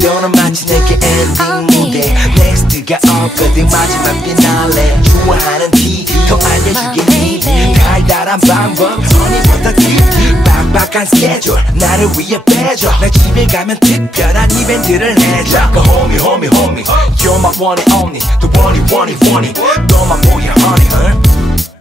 이게 엔딩 무대 next가 없거든 마지막 피날레 좋아하는 팁 더 알려주겠니? 달달한 방법 honey butter 팁 빡빡한 스케줄 나를 위해 빼줘. 나 집에 가면 특별한 이벤트를 해줘. 그 homie homie homie. You're my one and only. The one you want it want it. 너만 보여 honey huh?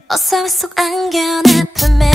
어서 쏙 안겨 내 품에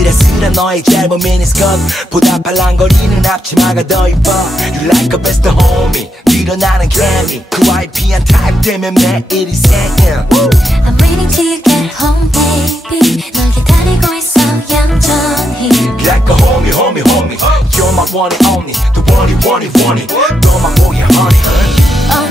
아슬아슬한 너의 짧은 미니스커트 보다 발랑거리는 앞치마가 더 이뻐 You like a best homie 늘어나는 케미 그 YP한 타입 되면 매일이 생일 I'm waiting till you get home baby 널 기다리고 있어 얌전히 Like a homie homie homie You're my one and only The one you want it want it 너만 보여 honey huh? 어,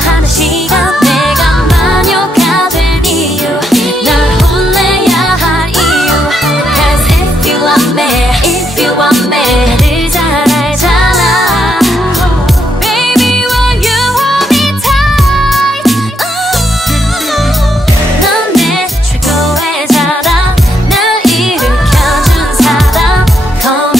は話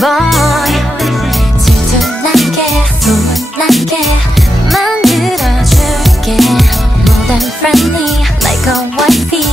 boy 질투나게 소문나게 만들어줄게 More than friendly like a wifey